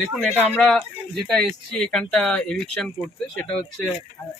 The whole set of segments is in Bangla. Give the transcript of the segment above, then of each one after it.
দেখুন, এটা আমরা যেটা এসছি এখানটা এভিকশন করতে, সেটা হচ্ছে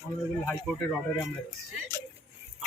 অনারেবল হাইকোর্টের অর্ডারে আমরা এসছি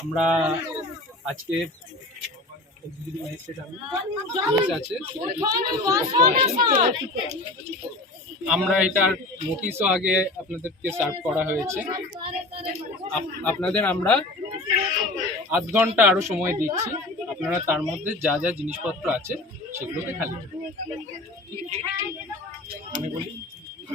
আমরা আজকে। আমরা এটার নোটিশও আগে আপনাদেরকে সার্ভ করা হয়েছে আপনাদের আমরা আধ ঘণ্টা আরও সময় দিচ্ছি আপনারা তার মধ্যে যা যা জিনিসপত্র আছে, সেগুলোকে খালি। আমি বলি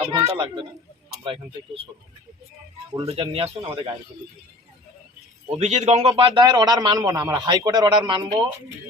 আধ ঘণ্টা লাগবে না আমরা এখান থেকে সরব। বুলডোজার নিয়ে আসুন আমাদের গায়ের প্রতি অভিজিৎ গঙ্গোপাধ্যায়ের অর্ডার মানবো না আমরা হাইকোর্টের অর্ডার মানবো।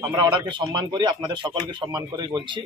আমরা অর্ডারকে সম্মান করি আপনাদের সকলকে সম্মান করে বলছি।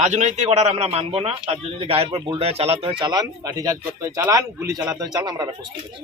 রাজনৈতিক অর্ডার আমরা মানবো না তার জন্য যদি গায়ের উপর বুলডোজার চালাতে হয় চালান। লাঠিচার্জ করতে হয় চালান। গুলি চালাতে হয় চালান। আমরা এটা প্রস্তুত আছি।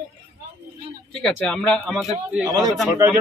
ঠিক আছে আমরা আমাদের আমাদের সরকারি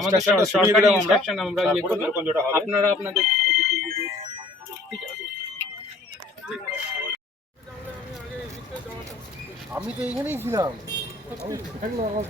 আমাদের সরকারি দিলাম আমরা, instruction আমরা আমি তো এখানেই ছিলাম। আমি দেখলাম আমার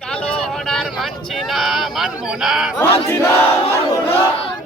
কালো অর্ডার মানছি না মানবো না। মানছি না মানবো না।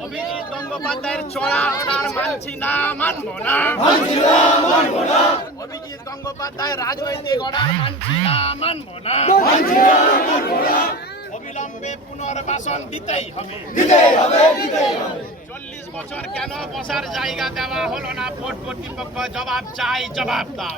অভিজিৎ গঙ্গোপাধ্যায়ের চড়া অর্ডার মানছি না মানবো না। মানছি না মানবো না। অভিজিৎ গঙ্গোপাধ্যায়ের রাজনৈতিক অর্ডার মানছি না মানবো না। মানছি না মানবো না। পুনর্বাসন দিতেই হবে। দিতেই হবে দিতেই হবে। চল্লিশ বছর কেন বসার জায়গা দেওয়া হলো না? ভোট কর্তৃপক্ষ জবাব চাই জবাব দাও।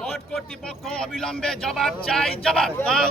ভোট কর্তৃপক্ষ অবিলম্বে জবাব চাই জবাব দাও।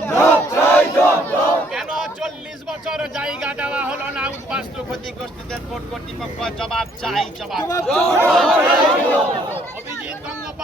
কেন চল্লিশ বছর জায়গা দেওয়া হলো না? উদ্বাস্তু ক্ষতিগ্রস্তদের ভোট কর্তৃপক্ষ জবাব চাই জবাব দাও।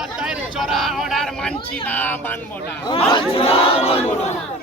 গঙ্গোপাধ্যায়ের চড়া অর্ডার মানছি না, মানবো না।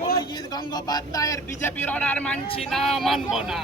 অভিজিৎ গঙ্গোপাধ্যায়ের বিজেপির অর্ডার মানছি না, মানবো না।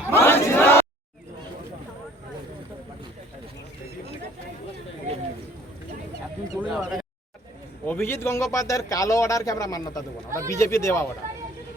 অভিজিৎ গঙ্গোপাধ্যায়ের কালো অর্ডারকে আমরা মান্যতা দেবো না, ওটা বিজেপি দেওয়া অর্ডার।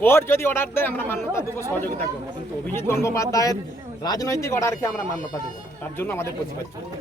কোর্ট যদি অর্ডার দেয়, আমরা মান্যতা দেবো, সহযোগিতা করব। কিন্তু অভিজিৎ গঙ্গোপাধ্যায়ের রাজনৈতিক অর্ডারকে আমরা মান্যতা দেবো। তার জন্য আমাদের প্রতিবাদ চলছে।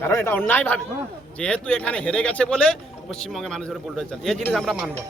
কারণ এটা অন্যায়ভাবে যেহেতু এখানে হেরে গেছে বলে পশ্চিমবঙ্গের মানুষের বুলডোজার চাল এই জিনিস আমরা মানবো।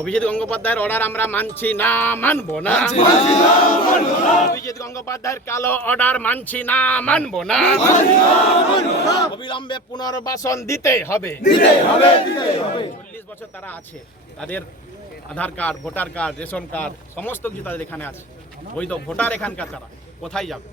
অভিজিৎ গঙ্গোপাধ্যায়ের অর্ডার আমরা মানছি না মানবো না। অভিজিৎ গঙ্গোপাধ্যায়ের কালো অর্ডার মানছি না মানবো না। অবিলম্বে পুনর্বাসন দিতে হবে। চল্লিশ বছর তারা আছে। তাদের Aadhaar card voter card ration card সমস্ত কিছু তাদের এখানে আছে। বৈধ ভোটার এখানকার তারা। কোথায় যাবে?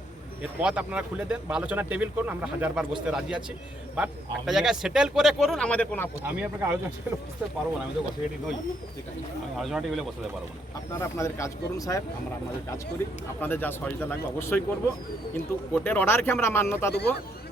এর পথ আপনারা খুলে দেন বা আলোচনার টেবিল করুন আমরা হাজারবার বসতে রাজি আছি। বাট একটা জায়গায় সেটেল করে করুন আমাদের কোনো আপত্তি আমি আপনাকে আলোচনা টেবিলে বসতে পারব না আমি তো অসুবিধা নই। ঠিক আছে। আমি আলোচনা টেবিলে বসতে পারব না। আপনারা আপনাদের কাজ করুন সাহেব আমরা আমাদের কাজ করি। আপনাদের যা সহযোগিতা লাগবে অবশ্যই করব। কিন্তু কোর্টের অর্ডারকে আমরা মান্যতা দেবো।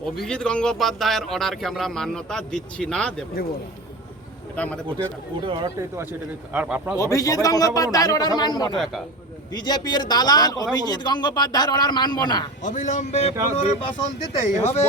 অভিজিৎ গঙ্গোপাধ্যায়ের অর্ডারকে আমরা মান্যতা দিচ্ছি না দেব। এটা আমাদের কোর্টের কোর্টের অর্ডারটাই তো আছে এটাকে আর আপনারা অভিজিৎ গঙ্গোপাধ্যায়ের অর্ডার কথা বিজেপির দালাল অভিজিৎ গঙ্গোপাধ্যায়ের অর্ডার মানব না। অবিলম্বে পুনর্বাসন দিতেই হবে।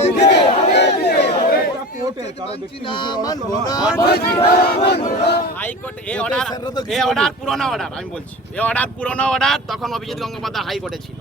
হাইকোর্ট এই অর্ডার এই অর্ডার পুরনো অর্ডার আমি বলছি। এই অর্ডার পুরনো অর্ডার তখন অভিজিৎ গঙ্গোপাধ্যায় হাইকোর্টে ছিল।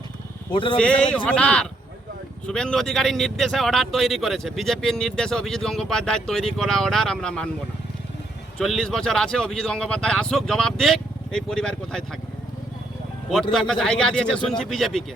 সেই অর্ডার শুভেন্দু অধিকারীর নির্দেশে অর্ডার তৈরি করেছে। বিজেপির নির্দেশে অভিজিৎ গঙ্গোপাধ্যায় তৈরি করা অর্ডার আমরা মানব না। চল্লিশ বছর আছে অভিজিৎ গঙ্গোপাধ্যায় আসুক জবাব দিক এই পরিবার কোথায় থাকে ভোট তো একটা জায়গা দিয়েছে শুনছি বিজেপিকে।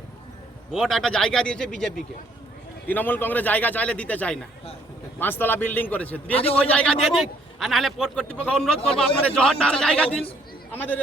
ভোট একটা জায়গা দিয়েছে বিজেপিকে। তৃণমূল কংগ্রেস জায়গা চাইলে দিতে চায় না। পাঁচতলা বিল্ডিং করেছে। দিয়ে দিক ওই জায়গা দিয়ে দিক আর নাহলে পোর্ট কর্তৃপক্ষ অনুরোধ করব আপনাদের জহরটার জায়গা দিন। আমাদের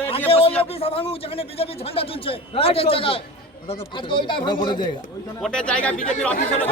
ভোটের জায়গা বিজেপির অফিস হলো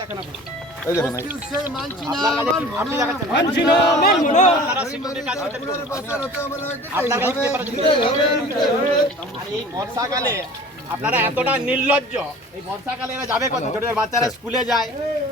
দেখেন বর্ষাকালে আপনারা এতটা নির্লজ্জ। এই বর্ষাকালে এরা যাবে কোথায়? ছোট বাচ্চারা স্কুলে যায়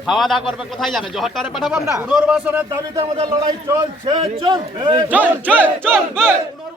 খাওয়া দাওয়া করবে কোথায় যাবে? জহরটারে পাঠাবো আমরা? পুনর্বাসনের দাবিতে আমাদের লড়াই চলছে চলবে। চলবে।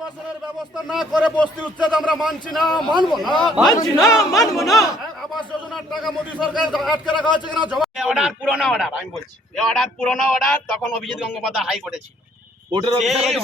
পুনর্বাসনের ব্যবস্থা না করে বস্তি উচ্ছেদ আমরা মানছি না মানবো না। মানছি না মানবো না। আবাস যোজনার টাকা মোদী সরকার আটকে রাখা হচ্ছে কিনা জবাব অর্ডার পুরোনো অর্ডার আমি বলছি। এই অর্ডার পুরোনো অর্ডার তখন অভিজিৎ গঙ্গোপাধ্যায় হাইকোর্টে ছিল।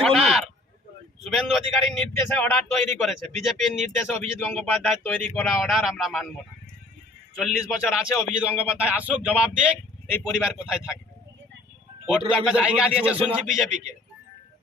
অর্ডার শুভেন্দু অধিকারীর নির্দেশে অর্ডার তৈরি করেছে। বিজেপির নির্দেশে অভিজিৎ গঙ্গোপাধ্যায় তৈরি করা অর্ডার আমরা মানব না। চল্লিশ বছর আছে অভিজিৎ গঙ্গোপাধ্যায় আসুক জবাব দিক এই পরিবার কোথায় থাকে? ভোট একটা জায়গা দিয়েছে শুনছি বিজেপিকে।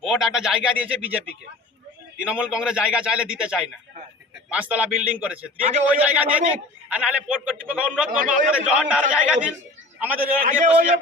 ভোট একটা জায়গা দিয়েছে বিজেপিকে। তৃণমূল কংগ্রেস জায়গা চাইলে দিতে চায় না পাঁচতলা বিল্ডিং করেছে ওই জায়গা দিয়ে দিন আর নাহলে পোর্ট কর্তৃপক্ষ অনুরোধ করব আপনাদের জহরটার জায়গা দিন আমাদের এলাকায় বসিয়ে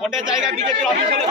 ভোটের জায়গা বিজেপির অফিস হলো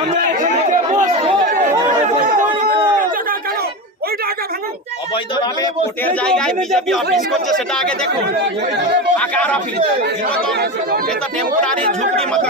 অবৈধভাবে ভোটের জায়গায় বিজেপি অফিস করছে সেটা আগে দেখুন আকার অফিস এটা তো টেম্পোরারি ঝুপড়ি মতো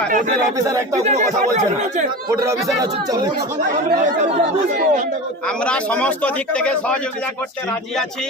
আমরা সমস্ত দিক থেকে সহযোগিতা করতে রাজি আছি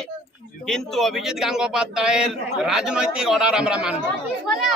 কিন্তু অভিজিৎ গঙ্গোপাধ্যায়ের রাজনৈতিক অর্ডার আমরা মানব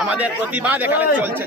আমাদের প্রতিবাদ এখানে চলছে।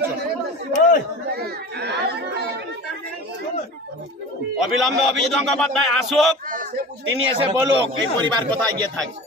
অবিলম্বে অভিজিৎ গঙ্গোপাধ্যায় আসুক তিনি এসে বলুক এই পরিবার কোথায় গিয়ে থাকবে।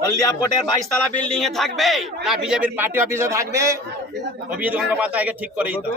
হলদিয়া পোর্টের বাইশতলা বিল্ডিং এ থাকবে না বিজেপির পার্টি অফিসে থাকবে? অভিজিৎ গঙ্গোপাধ্যায়কে ঠিক করে তো।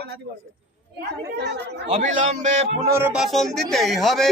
অবিলম্বে পুনর্বাসন দিতেই হবে।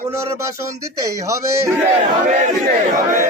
পুনর্বাসন দিতেই হবে।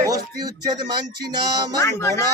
বস্তি উচ্ছেদ মানছি না, মানব না।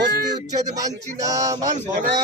বস্তি উচ্ছেদ মানছি না, মানব না।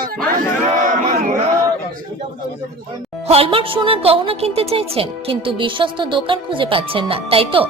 হলমার্ক সোনার গহনা কিনতে চাইছেন, কিন্তু বিশ্বস্ত দোকান খুঁজে পাচ্ছেন না, তাই তো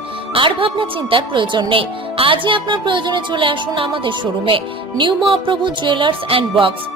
আর ভাবনা চিন্তার প্রয়োজন নেই। আজই আপনার প্রয়োজনে চলে আসুন আমাদের শোরুমে। New Mahaprabhu jewellers and box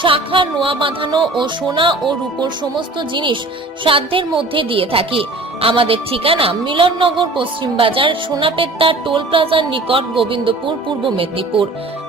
শাখা, নোয়া বাঁধানো ও সোনা ও রূপোর সমস্ত জিনিস সাধ্যের মধ্যে দিয়ে থাকি। আমাদের ঠিকানা মিলননগর, পশ্চিম বাজার, সোনাপেত্তা, টোল প্লাজার নিকট, গোবিন্দপুর, পূর্ব মেদিনীপুর।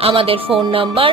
আমাদের phone number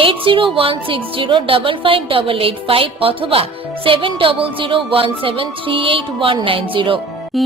eight zero one six zero double five double eight five অথবা seven double zero one seven three eight one nine zero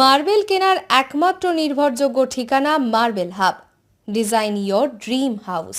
marble কেনার একমাত্র নির্ভরযোগ্য ঠিকানা marble hub. Design your dream house.